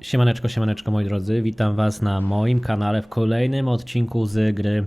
Siemaneczko, siemaneczko moi drodzy, witam was na moim kanale w kolejnym odcinku z gry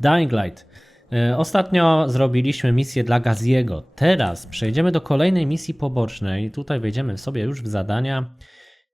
Dying Light. E, Ostatnio zrobiliśmy misję dla Gaziego, teraz przejdziemy do kolejnej misji pobocznej, tutaj wejdziemy sobie już w zadania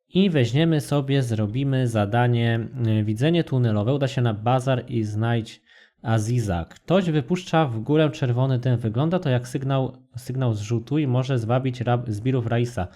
i weźmiemy sobie, zrobimy zadanie e, widzenie tunelowe, uda się na bazar i znajdź Aziza. Ktoś wypuszcza w górę czerwony ten, wygląda to jak sygnał, sygnał zrzutu i może zwabić zbirów Raisa.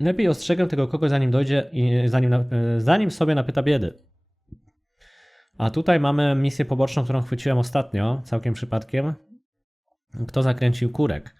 Lepiej ostrzegam tego kogoś, zanim dojdzie, i zanim, e, zanim sobie napyta biedy. A tutaj mamy misję poboczną, którą chwyciłem ostatnio, całkiem przypadkiem. Kto zakręcił kurek?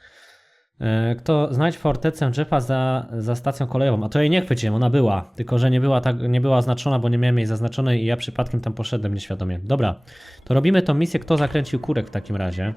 E, Kto znajdź fortecę Jeffa za, za stacją kolejową? A to jej nie chwyciłem, ona była, tylko że nie była, tak, nie była oznaczona, bo nie miałem jej zaznaczonej i ja przypadkiem tam poszedłem nieświadomie. Dobra, to robimy tą misję, kto zakręcił kurek w takim razie.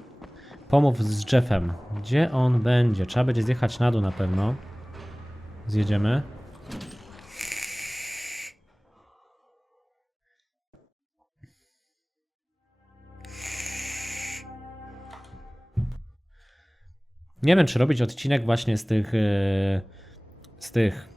Pomów z Jeffem. Gdzie on będzie? Trzeba będzie zjechać na dół na pewno. Zjedziemy. Nie wiem, czy robić odcinek właśnie z tych, e, z tych,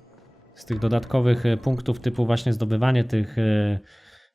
z tych dodatkowych e, punktów typu właśnie zdobywanie tych, e,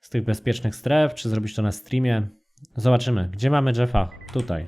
z tych bezpiecznych stref, czy zrobić to na streamie. Zobaczymy. Gdzie mamy Jeffa? Tutaj.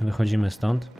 Wychodzimy stąd.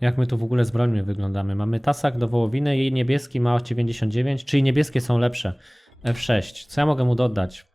Jak my tu w ogóle z brońmi wyglądamy? Mamy tasak do wołowiny, jej niebieski ma 99, czyli niebieskie są lepsze. F6. Co ja mogę mu dodać?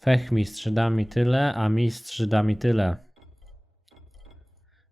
Fechmistrz da mi tyle, a mistrz da mi tyle.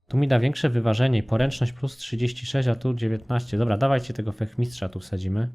Tu mi da większe wyważenie i poręczność plus 36, a tu 19. Dobra, dawajcie tego fechmistrza tu wsadzimy.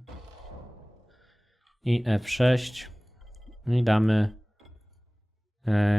I F6. I damy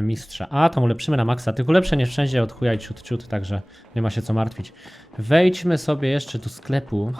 mistrza. A, to ulepszymy na maksa. Tych ulepszeń jest wszędzie od chuja i ciut, ciut, także nie ma się co martwić. Wejdźmy sobie jeszcze do sklepu.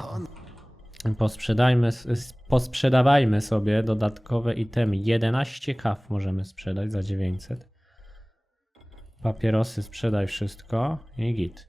Posprzedajmy, posprzedawajmy sobie dodatkowe itemy. 11 kaw możemy sprzedać za 900. Papierosy sprzedaj wszystko i git.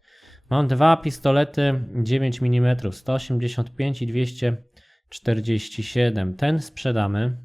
Mam dwa pistolety 9 mm, 185 i 247. Ten sprzedamy.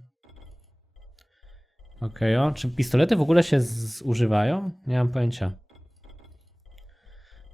Okej, o. Czy pistolety w ogóle się zużywają? Nie mam pojęcia.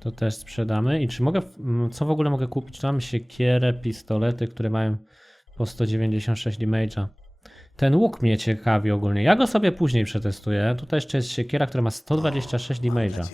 To też sprzedamy. I czy mogę. Co w ogóle mogę kupić? Mam siekierę, pistolety, które mają po 196 damage'a. Ten łuk mnie ciekawi ogólnie. Ja go sobie później przetestuję. Tutaj jeszcze jest siekiera, która ma 126 damage'a.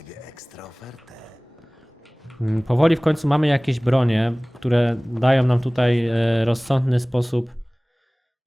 Mm, Powoli w końcu mamy jakieś bronie, które dają nam tutaj e, rozsądny sposób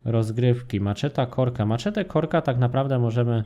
rozgrywki. Maczeta korka. Maczetę korka tak naprawdę możemy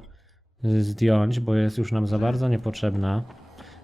zdjąć, bo jest już nam za bardzo niepotrzebna.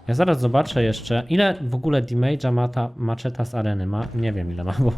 Ja zaraz zobaczę jeszcze, ile w ogóle damage'a ma ta maczeta z areny. Ma, nie wiem ile ma, bo,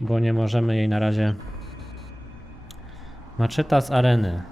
bo nie możemy jej na razie... Maczeta z areny.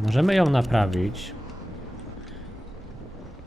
Możemy ją naprawić.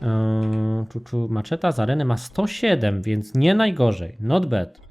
Yy, tu, tu, maczeta z areny ma 107, więc nie najgorzej. Not bad.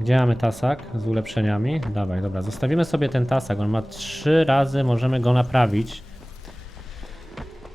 Gdzie mamy tasak z ulepszeniami? Dawaj, dobra, zostawimy sobie ten tasak. On ma 3 razy, możemy go naprawić.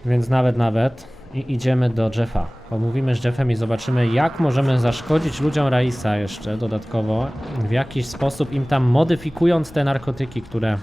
Więc nawet, nawet. I idziemy do Jeffa. Pomówimy z Jeffem i zobaczymy, jak możemy zaszkodzić ludziom Raisa jeszcze dodatkowo. W jakiś sposób im tam modyfikując te narkotyki, które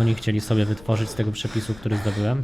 oni chcieli sobie wytworzyć z tego przepisu, który zdobyłem.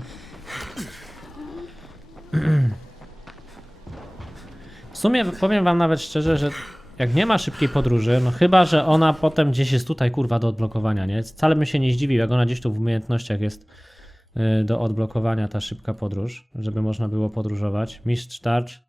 W sumie powiem wam nawet szczerze, że jak nie ma szybkiej podróży, no chyba, że ona potem gdzieś jest tutaj kurwa do odblokowania, nie? Wcale bym się nie zdziwił, jak ona gdzieś tu w umiejętnościach jest y, do odblokowania ta szybka podróż, żeby można było podróżować. Mistrz tarcz.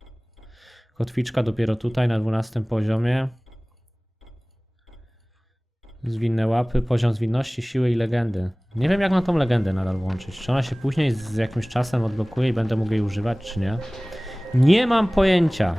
Kotwiczka dopiero tutaj na 12 poziomie. Zwinne łapy, poziom zwinności, siły i legendy. Nie wiem jak mam tą legendę nadal włączyć. Czy ona się później z jakimś czasem odblokuje i będę mógł jej używać, czy nie? Nie mam pojęcia.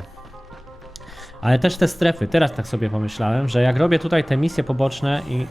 Ale też te strefy. Teraz tak sobie pomyślałem, że jak robię tutaj te misje poboczne i...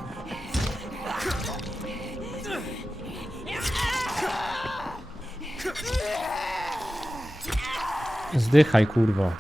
Zdychaj, kurwo.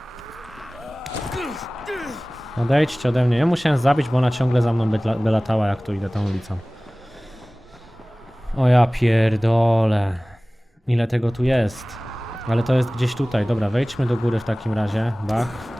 Odejdźcie ode mnie. Ja musiałem zabić, bo ona ciągle za mną by, by latała, jak tu idę tą ulicą. O ja pierdolę. Ile tego tu jest? Ale to jest gdzieś tutaj. Dobra, wejdźmy do góry w takim razie. Bach.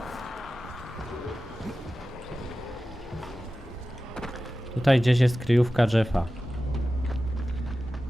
Tutaj gdzieś jest kryjówka Jeffa.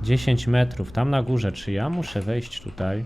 10 metrów, tam na górze. Czy ja muszę wejść tutaj?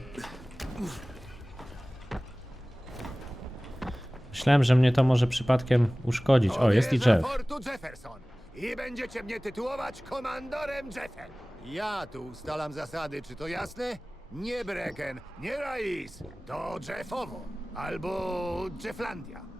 Myślałem, że mnie to może przypadkiem uszkodzić. O, jest i Jeff. Fortu Jefferson. I będziecie mnie tytułować komandorem Jeffem. Ja tu ustalam zasady, czy to jasne? Nie Brecken, nie Rais, to Jeffowo. Albo Jefflandia.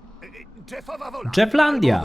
Jeffowa wola. Jefflandia.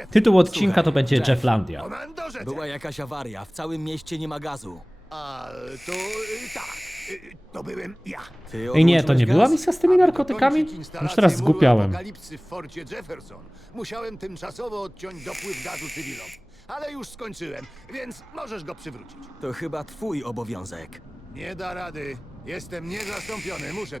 Tytuł odcinka to będzie Jeff. Jefflandia. Komandorze Była Jeff. jakaś awaria, w całym mieście nie ma gazu. A, to y, tak. y, To byłem ja. Ty Ej, nie, to odłączyłeś nie była gaz? misja z tymi narkotykami? dokończyć Już instalację teraz muru zgłupiałem. apokalipsy w forcie Jefferson. Musiałem tymczasowo odciąć dopływ gazu cywilom. Ale już skończyłem, więc możesz go przywrócić. To chyba twój obowiązek. Nie da rady. Jestem niezastąpiony, muszę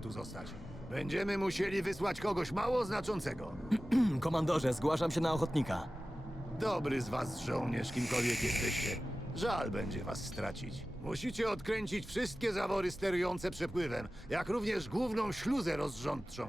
tu zostać. Będziemy musieli wysłać kogoś mało znaczącego. Komandorze, zgłaszam się na ochotnika. Dobry z was żołnierz, kimkolwiek jesteście. Żal będzie was stracić. Musicie odkręcić wszystkie zawory sterujące przepływem, jak również główną śluzę rozrządczą.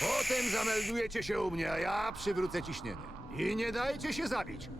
Potem zameldujecie się u mnie, a ja przywrócę ciśnienie. I nie dajcie się zabić.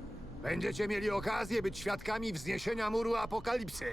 Będziecie mieli okazję być świadkami wzniesienia muru apokalipsy.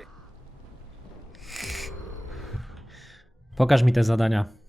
Pokaż mi te zadania. Eee...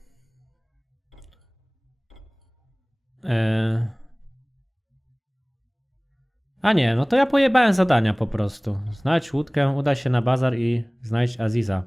A nie, no to ja pojebałem zadania po prostu. Znajdź łódkę, udaj się na bazar i znajdź Aziza.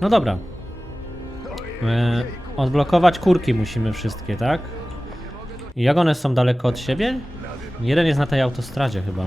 No dobra. Eee, odblokować kurki musimy wszystkie, tak? I jak one są daleko od siebie? Jeden jest na tej autostradzie chyba.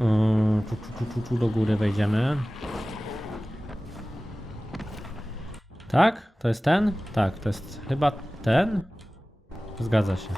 Eee, tu, tu, tu, tu, tu do góry wejdziemy. Tak? To jest ten? Tak, to jest chyba ten? Zgadza się.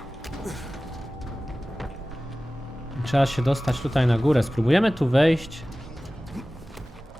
Trzeba się dostać tutaj na górę. Spróbujemy tu wejść.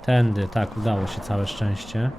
Tędy, tak, udało się, całe szczęście.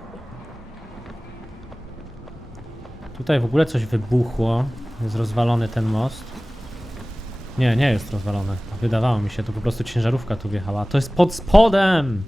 Tutaj w ogóle coś wybuchło. Jest rozwalony ten most. Nie, nie jest rozwalony. Wydawało mi się, to po prostu ciężarówka tu wjechała. To jest pod spodem!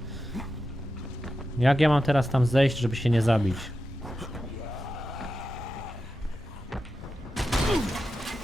Jak ja mam teraz tam zejść, żeby się nie zabić?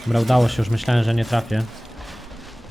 Dobra, udało się, już myślałem, że nie trafię.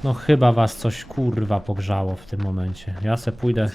No chyba was coś kurwa pogrzało w tym momencie. Ja se pójdę.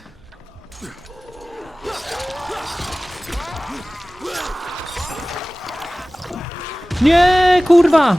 Nie, kurwa!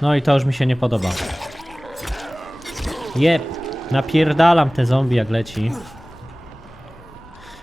No i to już mi się nie podoba. Jep, napierdalam te zombie jak leci.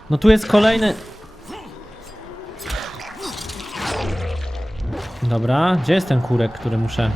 No tu jest kolejny... Dobra, gdzie jest ten kurek, który muszę...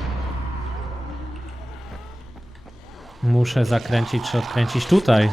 Muszę zakręcić czy odkręcić tutaj.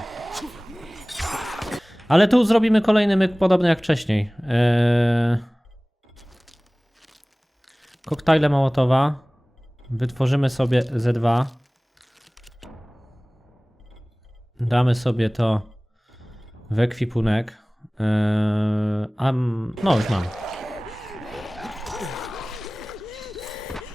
Ale tu zrobimy kolejny myk podobny jak wcześniej. Eee... Koktajle Mołotowa. Wytworzymy sobie Z2. Damy sobie to w ekwipunek. Eee, a, no już mam.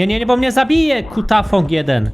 Nie, nie, nie, bo mnie zabije, kutafong jeden.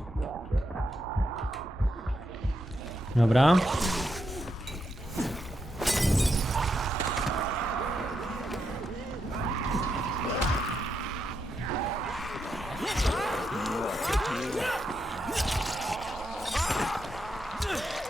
Dobra.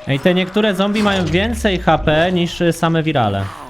Ej, te niektóre zombie mają więcej HP niż same wirale.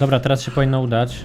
Dobra, teraz się powinno udać.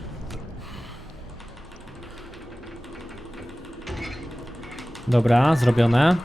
Dobra, zrobione.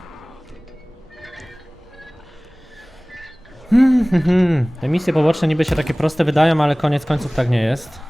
Hmm, hmm, hmm. Te misje poboczne niby się takie proste wydają, ale koniec końców tak nie jest.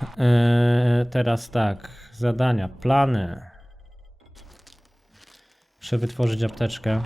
Yy, teraz tak, zadania, plany. Muszę wytworzyć apteczkę.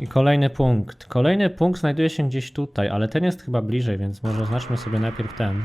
I kolejny punkt. Kolejny punkt znajduje się gdzieś tutaj, ale ten jest chyba bliżej, więc może oznaczmy sobie najpierw ten.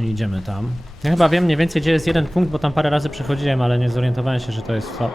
I idziemy tam. Ja chyba wiem mniej więcej gdzie jest jeden punkt, bo tam parę razy przychodziłem, ale nie zorientowałem się, że to jest to.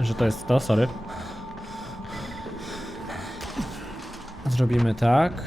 Że to jest to, sorry. Zrobimy tak.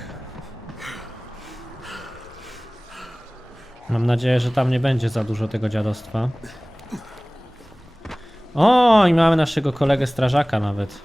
Mam nadzieję, że tam nie będzie za dużo tego dziadostwa. O, i mamy naszego kolegę strażaka nawet.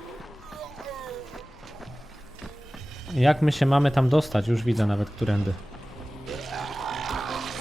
Jak my się mamy tam dostać? Już widzę nawet którędy.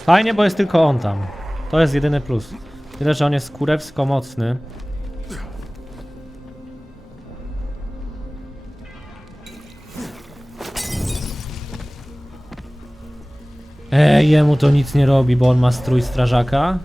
Fajnie, bo jest tylko on tam. To jest jedyny plus. Tyle, że on jest kurewsko mocny. Ej, jemu to nic nie robi, bo on ma strój strażaka.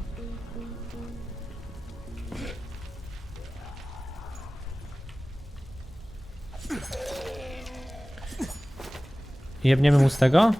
Jebniemy mu z tego?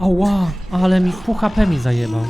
Ała, ale mi pół HP mi zajebał.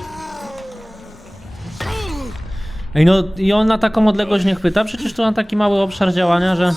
Ej no i on na taką odległość nie chwyta, przecież to ma taki mały obszar działania, że...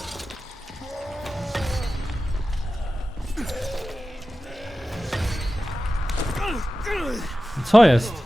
Co jest?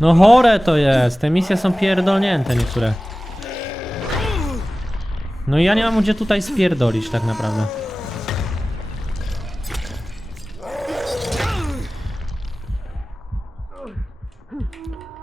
No chore to jest, te misje są pierdolnięte niektóre. No i ja nie mam gdzie tutaj spierdolić tak naprawdę.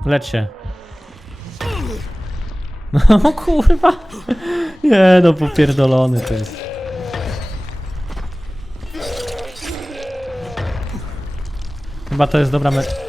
Lecz się. No kurwa. Nie no, popierdolony to jest. Chyba to jest dobra me...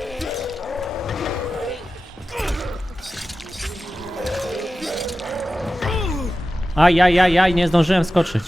Ajajajaj, nie zdążyłem skoczyć.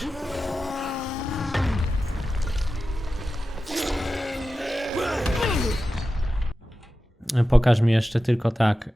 Pokaż mi jeszcze tylko tak.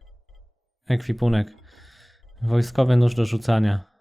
Ekwipunek. Wojskowy nóż do rzucania.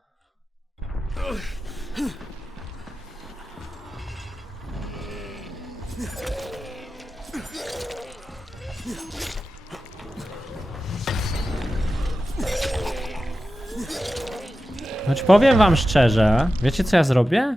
Choć powiem wam szczerze, wiecie co ja zrobię?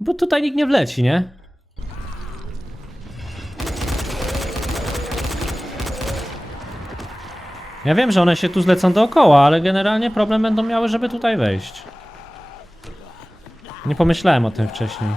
Bo tutaj nikt nie wleci, nie? Ja wiem, że one się tu zlecą dookoła, ale generalnie problem będą miały, żeby tutaj wejść. Nie pomyślałem o tym wcześniej.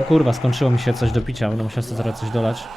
O kurwa, skończyło mi się coś do picia, będę musiał sobie zaraz coś dolać.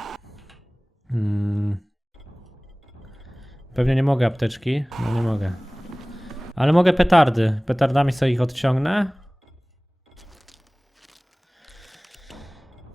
Hmm. Pewnie nie mogę apteczki. No nie mogę. Ale mogę petardy. Petardami sobie ich odciągnę.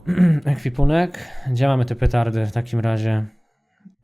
Ekwipunek. Gdzie mamy te petardy w takim razie?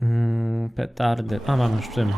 Mm, petardy. A, mam już w tym.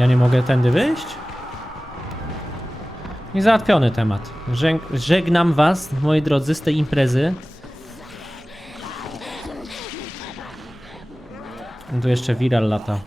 Ja nie mogę tędy wyjść? Niezałatwiony temat. Żeg żegnam was, moi drodzy, z tej imprezy. Tu jeszcze viral lata.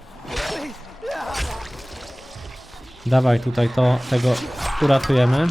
Dawaj tutaj to, tego uratujemy.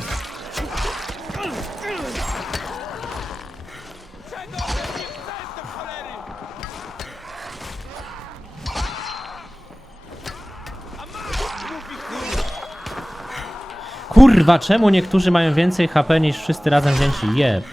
Kurwa, czemu niektórzy mają więcej HP niż wszyscy razem wzięci? Jeb.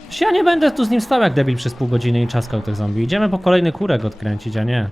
Przecież Ja nie będę tu z nim stał jak debil przez pół godziny i czaskał tych zombie. Idziemy po kolejny kurek odkręcić, a nie.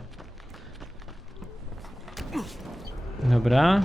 Dobra.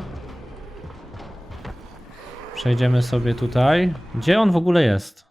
Przejdziemy sobie tutaj. Gdzie on w ogóle jest?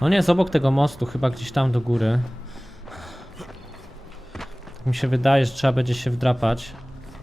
On jest obok tego mostu, chyba gdzieś tam do góry. Tak mi się wydaje, że trzeba będzie się wdrapać.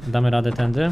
Damy radę tędy?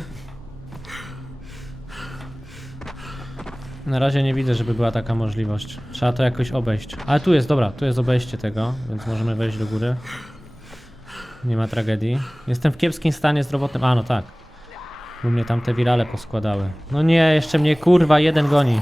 Na razie nie widzę, żeby była taka możliwość. Trzeba to jakoś obejść. Ale tu jest, dobra, tu jest obejście tego, więc możemy wejść do góry. Nie ma tragedii. Jestem w kiepskim stanie zdrowotnym. A, no tak. Bo mnie tam te wirale poskładały. No nie, jeszcze mnie kurwa jeden goni.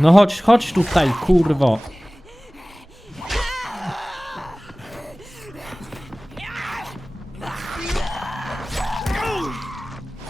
No chodź, chodź tutaj, kurwo.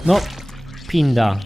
No, Pinda.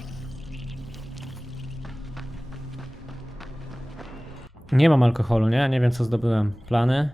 Nie mam alkoholu, nie? Nie wiem co zdobyłem. Plany?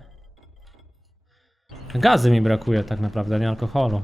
Gazy mi brakuje tak naprawdę, nie alkoholu.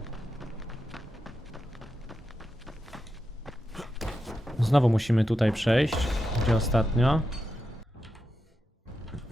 Znowu musimy tutaj przejść, gdzie ostatnio.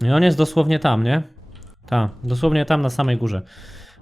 I on jest dosłownie tam, nie? Tak, dosłownie tam na samej górze.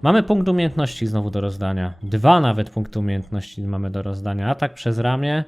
Mamy punkt umiejętności znowu do rozdania. Dwa nawet punkty umiejętności mamy do rozdania. Atak przez ramię.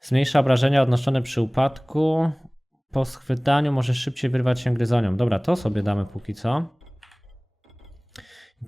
Zmniejsza obrażenia odnoszone przy upadku. Po schwytaniu może szybciej wyrwać się gryzoniom. Dobra, to sobie damy póki co.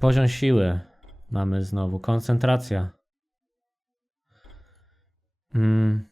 Poziom siły mamy znowu. Koncentracja. Mm.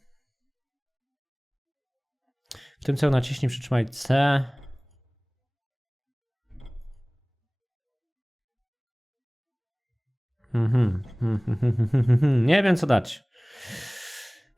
W tym celu naciśnij przytrzymaj C. Mhm. Nie wiem co dać.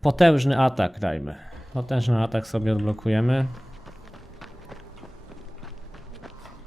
Potężny atak dajmy. Potężny atak sobie odblokujemy.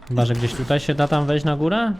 Chyba, że gdzieś tutaj się da tam wejść na górę?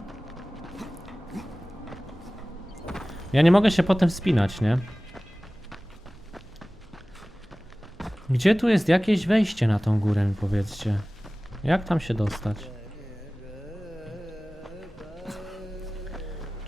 Ja nie mogę się potem wspinać, nie? Gdzie tu jest jakieś wejście na tą górę, mi powiedzcie? Jak tam się dostać?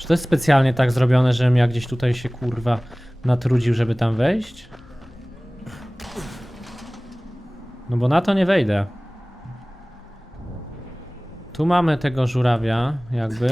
Czy to jest specjalnie tak zrobione, żebym ja gdzieś tutaj się kurwa natrudził, żeby tam wejść? No bo na to nie wejdę. Tu mamy tego żurawia, jakby.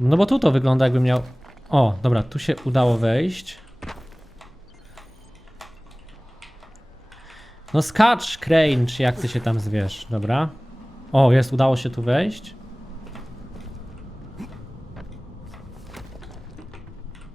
No bo tu to wygląda jakby miał... O, dobra, tu się udało wejść. No skacz, Crane, czy jak ty się tam zwiesz, dobra. O, jest, udało się tu wejść.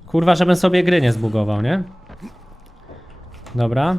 Kurwa, żebym sobie gry nie zbugował, nie? Dobra.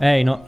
Ej, no.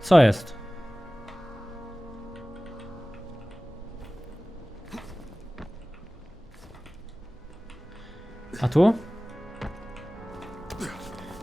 Co jest? A tu?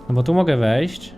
No bo tu mogę wejść.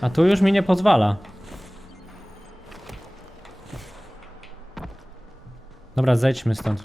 A tu już mi nie pozwala. Dobra, zejdźmy stąd.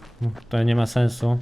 To nie ma sensu.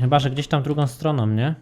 Chyba, że gdzieś tam drugą stroną, nie?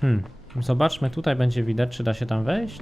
Hmm. Zobaczmy, tutaj będzie widać, czy da się tam wejść.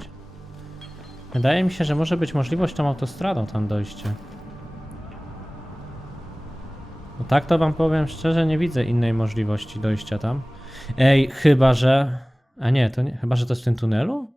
Wydaje mi się, że może być możliwość tą autostradą tam dojście. Bo tak to wam powiem szczerze, nie widzę innej możliwości dojścia tam. Ej, chyba że... A nie, to nie... Chyba, że to jest w tym tunelu?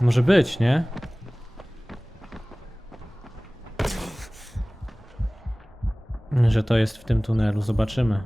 Może być, nie? Że to jest w tym tunelu, zobaczymy.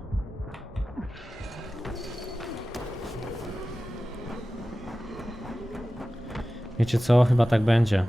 Wiecie co? Chyba tak będzie.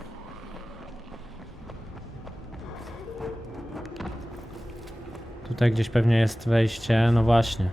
Tutaj gdzieś pewnie jest wejście, no właśnie.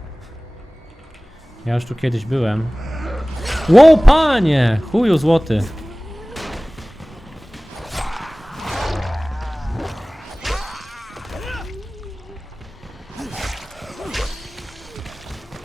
Ja już tu kiedyś byłem. Ło, panie! Chuju złoty.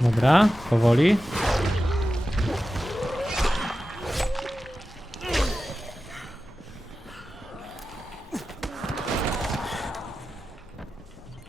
Dobra, powoli.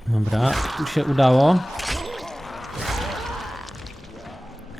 Dobra, tu się udało.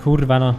Kurwa no.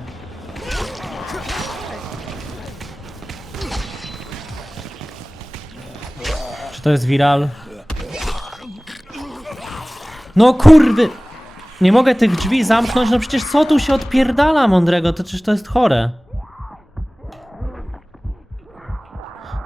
Czy to jest viral? No kurwy! Nie mogę tych drzwi zamknąć, no przecież co tu się odpierdala mądrego, to przecież to jest chore.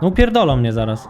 No upierdolą mnie zaraz.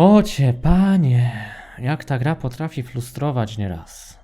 Ocie, panie, jak ta gra potrafi frustrować nieraz.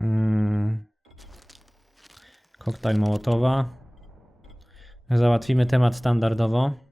Mm. Koktajl Mołotowa. Załatwimy temat standardowo.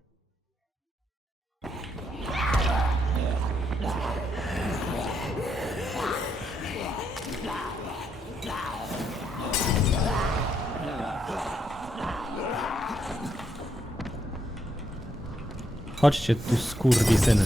Chodźcie tu skurwi syny.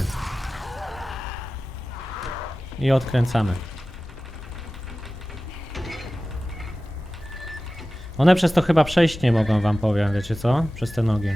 I odkręcamy. One przez to chyba przejść nie mogą, wam powiem, wiecie co? Przez ten ogień.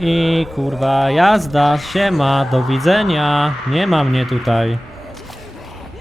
I kurwa, jazda, siema, do widzenia. Nie ma mnie tutaj.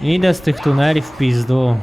Idę z tych tuneli w pizdu.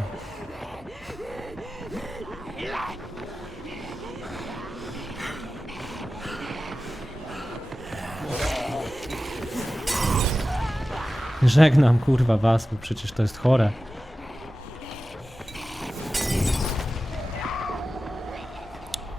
Żegnam kurwa was, bo przecież to jest chore.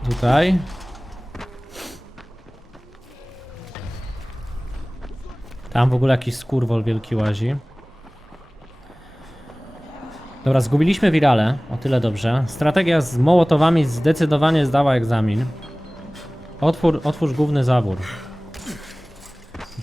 Tutaj. Tam w ogóle jakiś skurwol wielki łazi. Dobra, zgubiliśmy wirale, o tyle dobrze. Strategia z mołotowami zdecydowanie zdała egzamin. Otwór, otwórz główny zawór.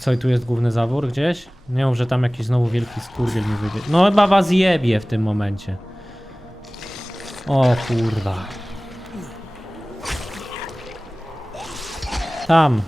Co i tu jest główny zawór gdzieś? Nie mów, że tam jakiś znowu wielki skurwiel mi wyjdzie. No chyba was jebie w tym momencie. O kurwa. Tam.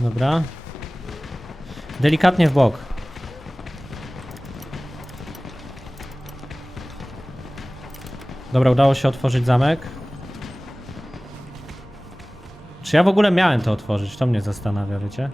Dobra. Delikatnie w bok. Dobra, udało się otworzyć zamek. Czy ja w ogóle miałem to otworzyć? To mnie zastanawia, wiecie?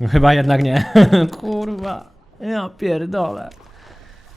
No Chyba jednak nie. Kurwa. Ja pierdolę.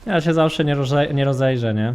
Ja się zawsze nie, roze nie rozejrzę, nie?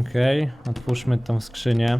Okej, otwórzmy tą skrzynię.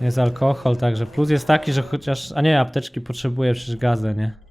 Jest alkohol, także plus jest taki, że chociaż... A nie, apteczki potrzebuję przecież gazę, nie?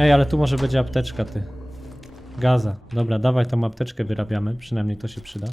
Ej, ale tu może będzie apteczka, ty. Gaza. Dobra, dawaj tą apteczkę wyrabiamy, przynajmniej to się przyda.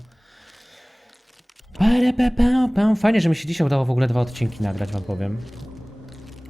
Fajnie, że mi się dzisiaj udało w ogóle dwa odcinki nagrać, wam powiem.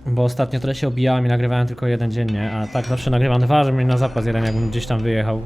Bo ostatnio tyle się obijałem i nagrywałem tylko jeden dziennie, a tak zawsze nagrywam dwa, żeby mieć na zapas jeden, jakbym gdzieś tam wyjechał.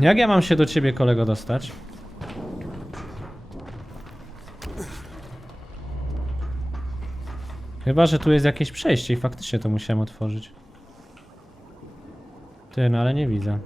Jak ja mam się do ciebie, kolego, dostać? Chyba, że tu jest jakieś przejście i faktycznie to musiałem otworzyć. Ty, no ale nie widzę.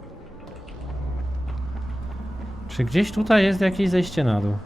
Czy gdzieś tutaj jest jakieś zejście na dół?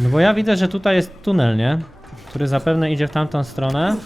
No bo ja widzę, że tutaj jest tunel, nie? Który zapewne idzie w tamtą stronę.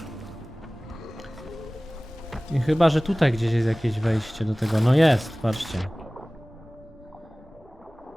I chyba, że tutaj gdzieś jest jakieś wejście do tego. No jest, patrzcie.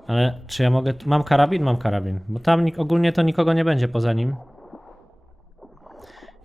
Ale czy ja mogę... Mam karabin? Mam karabin. Bo tam ogólnie to nikogo nie będzie poza nim.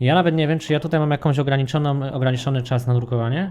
Ja nawet nie wiem, czy ja tutaj mam jakąś ograniczoną, ograniczony czas na drukowanie.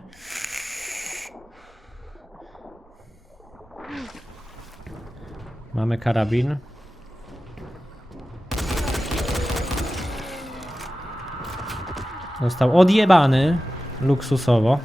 Mamy karabin. Został odjebany luksusowo.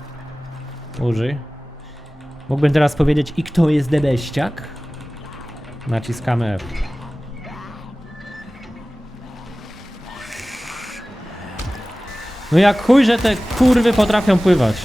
Użyj. Mógłbym teraz powiedzieć i kto jest debeściak? Naciskamy F. No jak chuj, że te kurwy potrafią pływać.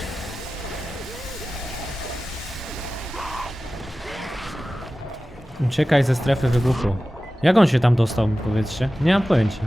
Uciekaj ze strefy wybuchu. Jak on się tam dostał, powiedzcie? Nie mam pojęcia.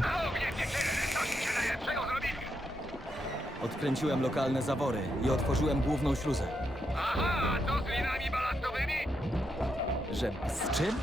Odkręciłem lokalne zawory i otworzyłem główną śluzę. Aha, to z linami balastowymi? Że z czym?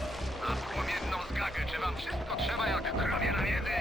A płomienną zgagę, czy wam wszystko trzeba jak krowie na wiedzy?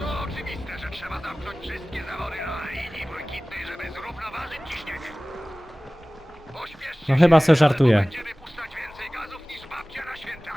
To oczywiste, trzeba zamknąć wszystkie zawory na linii błękitnej, żeby zrównoważyć ciśnienie. Pośpieszcie No chyba se żartuje. albo Będziemy puszczać więcej gazów niż babcia na święta.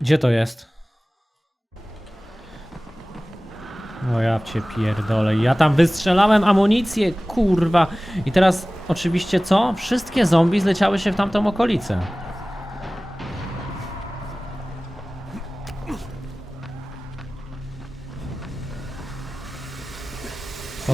Gdzie to jest? O ja cię pierdolę. Ja tam wystrzelałem amunicję, kurwa. I teraz oczywiście co? Wszystkie zombie zleciały się w tamtą okolicę.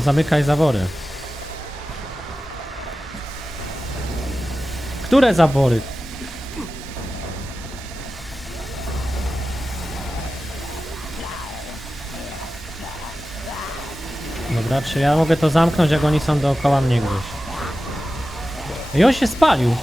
Pozamykaj zawory. Które zawory? Dobra, czy ja mogę to zamknąć, jak oni są dookoła mnie gdzieś? I on się spalił.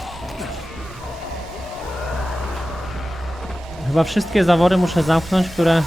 Chyba wszystkie zawory muszę zamknąć, które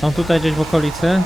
są tutaj gdzieś w okolicy.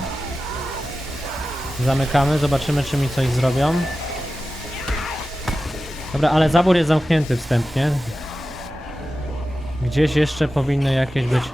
Zamykamy, zobaczymy czy mi coś zrobią. Dobra, ale zawór jest zamknięty wstępnie. Gdzieś jeszcze powinny jakieś być.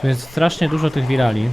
Tu jest strasznie dużo tych wirali.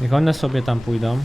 Niech one sobie tam pójdą.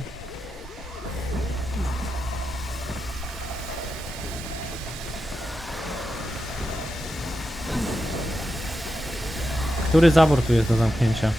Który zabór tu jest do zamknięcia?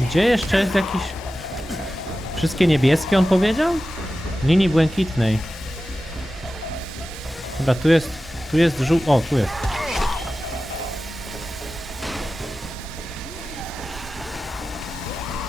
Gdzie jeszcze jest jakiś... Wszystkie niebieskie on powiedział? Linii błękitnej. Dobra, tu jest... Tu jest żół... O, tu jest.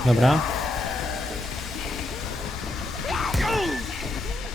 Dobra.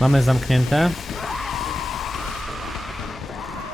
Mamy zamknięte.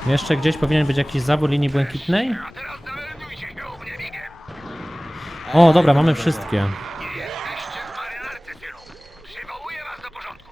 Jeszcze gdzieś powinien być jakiś zabór linii błękitnej? O, dobra, mamy wszystkie. Porządku.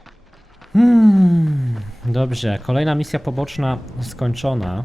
Dobrze, kolejna misja poboczna skończona.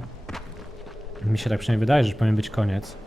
Mi się tak przynajmniej wydaje, że powinien być koniec.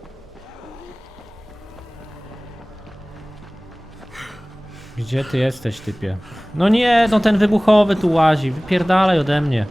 Gdzie ty jesteś, typie? No nie, no ten wybuchowy tu łazi. Wypierdalaj ode mnie.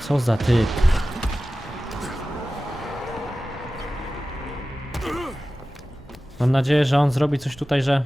Co za typ. Mam nadzieję, że on zrobi coś tutaj, że...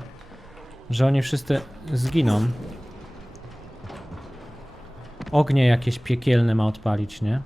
Że oni wszyscy zginą. Ognie jakieś piekielne ma odpalić, nie?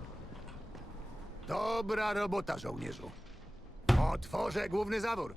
Dobra robota, żołnierzu. Otworzę główny zabór.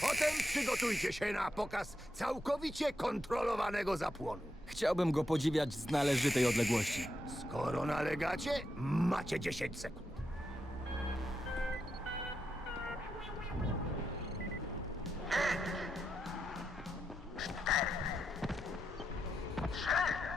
Potem przygotujcie się na pokaz całkowicie kontrolowanego zapłonu. Chciałbym go podziwiać z należytej odległości. Skoro nalegacie, macie 10 sekund.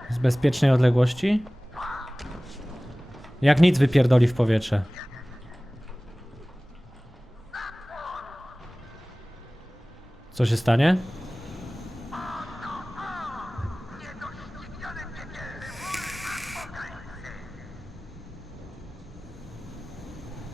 Z bezpiecznej odległości? Jak nic wypierdoli w powietrze. Co się stanie?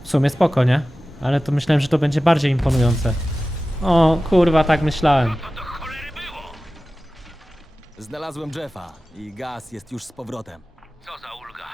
W sumie spoko, nie? Ale to myślałem, że to będzie bardziej imponujące. O, kurwa, tak myślałem. Znalazłem Jeffa i gaz jest już z powrotem. Co za ulga.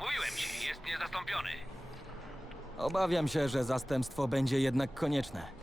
Mówiłem ci, jest niezastąpiony. Obawiam się, że zastępstwo będzie jednak konieczne.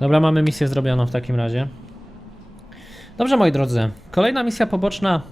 Dobra, mamy misję zrobioną w takim razie. Dobrze, moi drodzy. Kolejna misja poboczna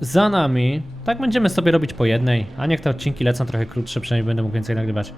za nami. Tak będziemy sobie robić po jednej, a niech te odcinki lecą trochę krótsze, przynajmniej będę mógł więcej nagrywać.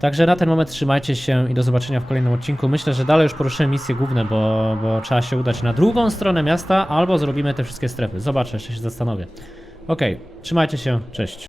Także na ten moment trzymajcie się i do zobaczenia w kolejnym odcinku. Myślę, że dalej już poruszymy misje główne, bo, bo trzeba się udać na drugą stronę miasta, albo zrobimy te wszystkie strefy. Zobaczę, jeszcze się zastanowię. Okej, trzymajcie się, cześć.